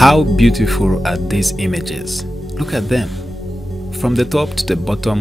How beautiful are these images? Look at them. From the top to the bottom,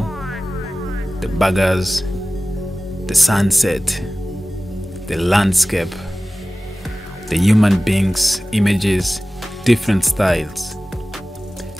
the buggers, the sunset, the landscape, the human beings, images, different styles.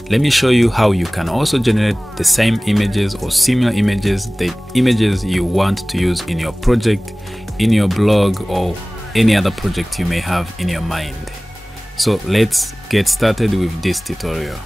Let me show you how you can also generate the same images or similar images, the images you want to use in your project, in your blog or any other project you may have in your mind. So let's get started with this tutorial.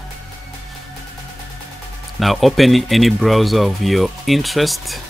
Now open any browser of your interest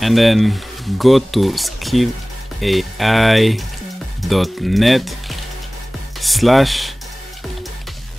and then go to skillai.net slash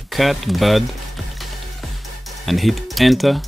catbird and hit enter.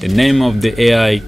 The name of the AI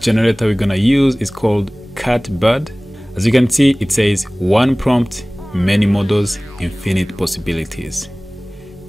generator we're gonna use is called Catbird. As you can see, it says one prompt, many models, infinite possibilities.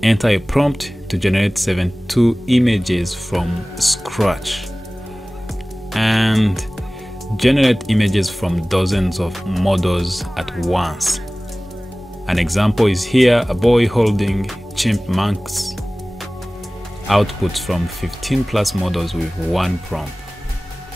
Enter a prompt to generate 72 images from scratch and generate images from dozens of models at once. An example is here, a boy holding chipmunks outputs from 15 plus models with one prompt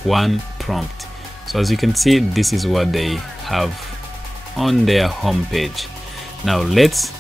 one prompt so as you can see this is what they have on their homepage. Now let's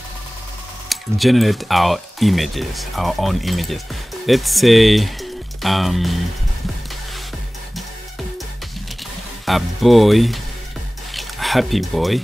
generate our images our own images. Let's say um, a boy a happy boy.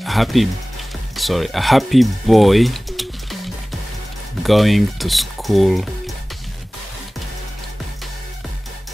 A happy sorry a happy boy going to school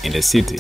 in the city.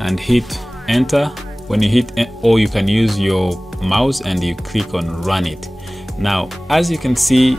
And hit enter. When you hit or you can use your mouse and you click on run it. Now as you can see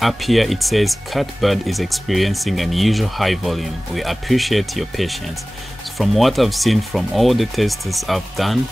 up here it says catbird is experiencing unusual high volume. We appreciate your patience. So from what i've seen from all the tests i've done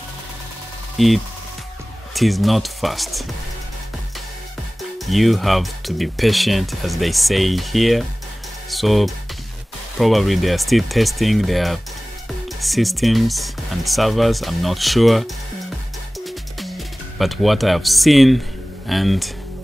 it is not fast you have to be patient as they say here. So probably they are still testing their systems and servers i'm not sure. But what i have seen and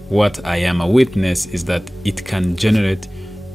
what i am a witness is that it can generate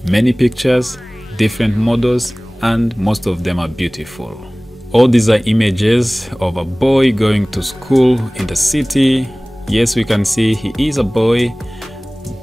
many pictures different models and most of them are beautiful. All these are images of a boy going to school in the city. Yes we can see he is a boy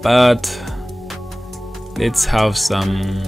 but let's have some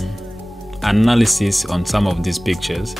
analysis on some of these pictures.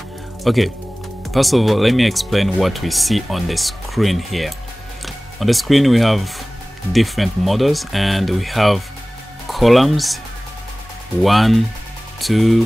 Okay first of all let me explain what we see on the screen here. On the screen we have different models and we have columns. One two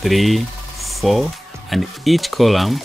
three four and each column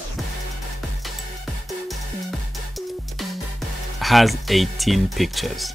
has 18 pictures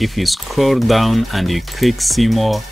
if you scroll down and you click see more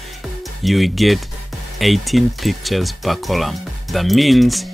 you get 18 pictures per column. That means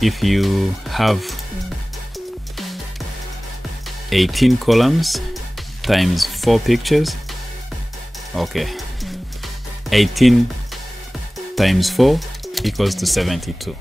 if you have 18 columns times 4 pictures okay 18 times 4 equals to 72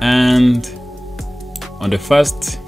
and on the first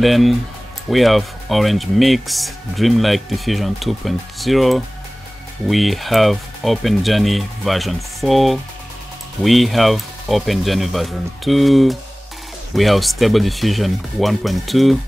and then we have orange mix dreamlike diffusion 2.0 we have open journey version 4 we have open journey version 2 we have stable diffusion 1.2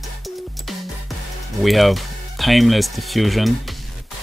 we have timeless diffusion.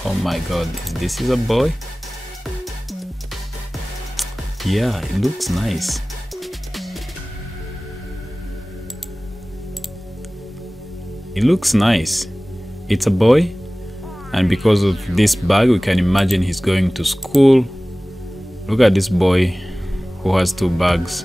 Oh my god this is a boy. Yeah it looks nice it looks nice. It's a boy and because of this bag we can imagine he's going to school. Look at this boy who has two bags.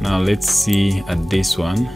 Now let's see at this one.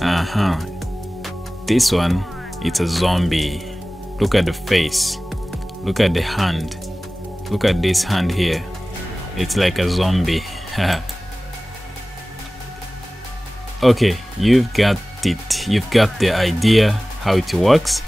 Uh-huh this one it's a zombie. Look at the face. Look at the hand. Look at this hand here. It's like a zombie. Okay you've got it you've got the idea how it works.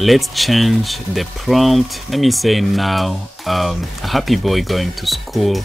Let's change the prompt. Let me say now um, a happy boy going to school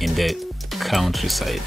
in the countryside.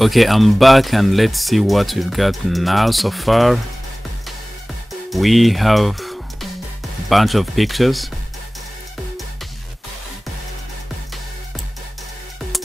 Okay i'm back and let's see what we've got now so far. We have a bunch of pictures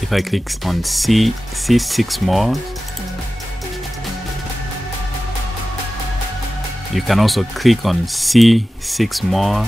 if I click on C C6 more you can also click on C6 more.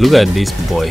Look at this boy.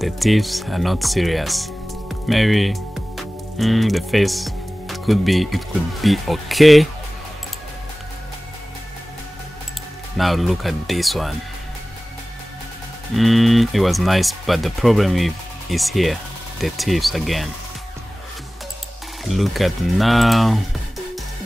The thieves are not serious. Maybe mm, the face could be it could be okay now look at this one. Mm, it was nice but the problem is here the thieves again. Look at now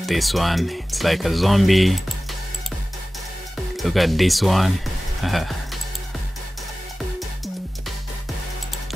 this one. It's like a zombie. Look at this one.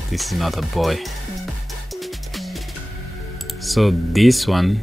This is not a boy. So this one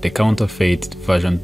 the counterfeit version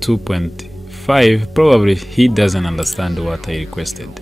2.5 probably he doesn't understand what I requested.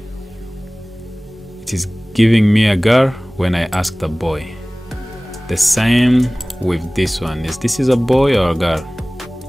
It is giving me a girl when I asked a boy. The same with this one. Is this is a boy or a girl?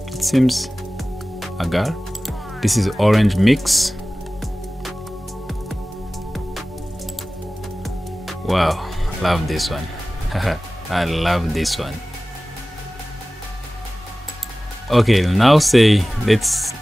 It seems a girl. This is orange mix. Wow love this one. I love this one. Okay now say let's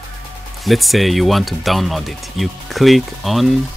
let's say you want to download it. You click on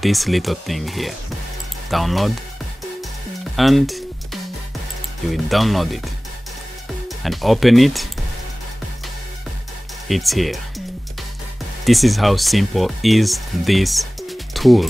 this little thing here. Download. And you will download it. And open it. It's here. This is how simple is this tool.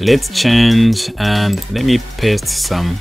Let's change and let me paste some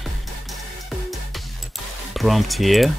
prompt here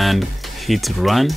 and hit run.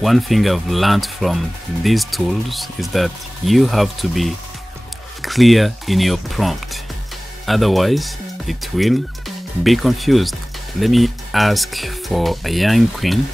One thing I've learned from these tools is that you have to be clear in your prompt. Otherwise it will be confused. Let me ask for a young queen.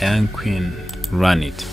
Young queen run it.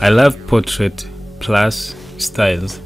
I love portrait plus styles.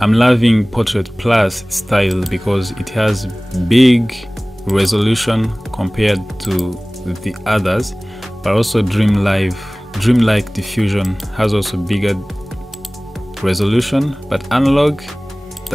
I'm loving portrait plus style because it has big resolution compared to the others but also dream live dreamlike diffusion has also bigger resolution but analog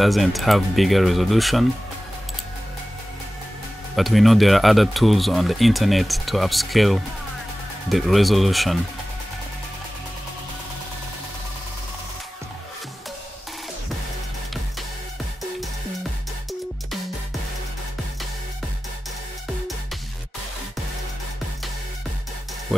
doesn't have bigger resolution. But we know there are other tools on the internet to upscale the resolution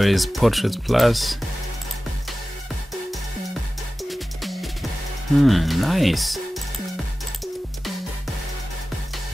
where is portrait plus. Hmm nice.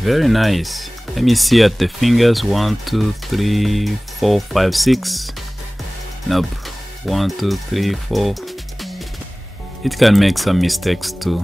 Very nice. Let me see at the fingers. One two three four five six. Nope. One two three four. It can make some mistakes too.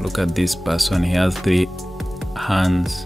Look at this person. He has three hands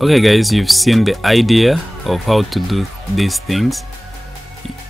okay guys you've seen the idea of how to do these things.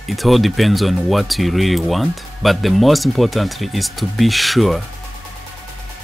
It all depends on what you really want but the most importantly is to be sure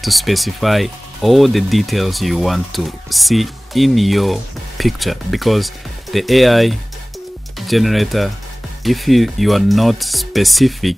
to specify all the details you want to see in your picture because the AI generator if you you are not specific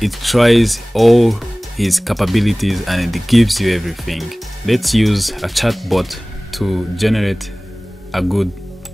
it tries all his capabilities and it gives you everything. Let's use a chatbot to generate a good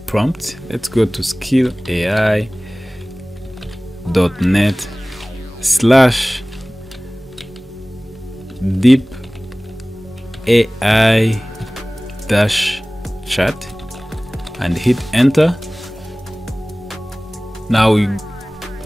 prompt. Let's go to skillai.net slash deep ai dash chat and hit enter. Now we,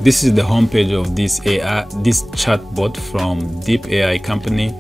this is the homepage of this AI this chatbot from Deep AI company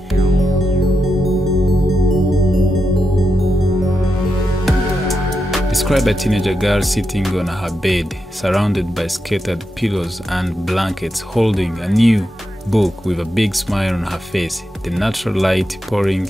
Describe a teenager girl sitting on her bed, surrounded by scattered pillows and blankets, holding a new book with a big smile on her face, the natural light pouring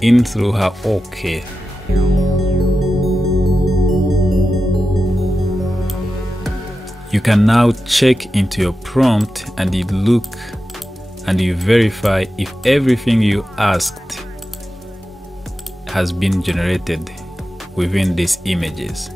in through her okay. You can now check into your prompt and you look and you verify if everything you asked has been generated within these images.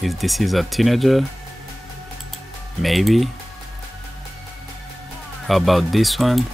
Is this is a teenager? Maybe. How about this one?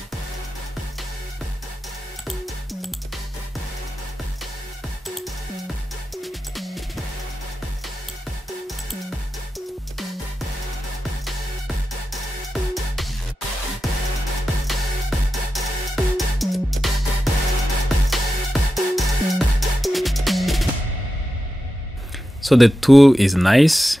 So the tool is nice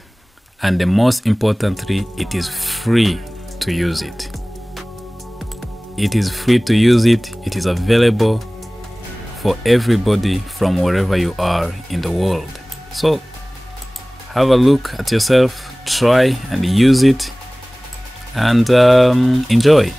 and the most importantly, it is free to use it. It is free to use it. It is available for everybody from wherever you are in the world. So have a look at yourself, try and use it and um, enjoy.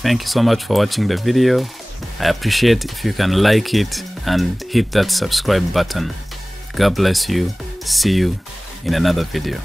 Thank you so much for watching the video. I appreciate if you can like it and hit that subscribe button. God bless you. See you in another video.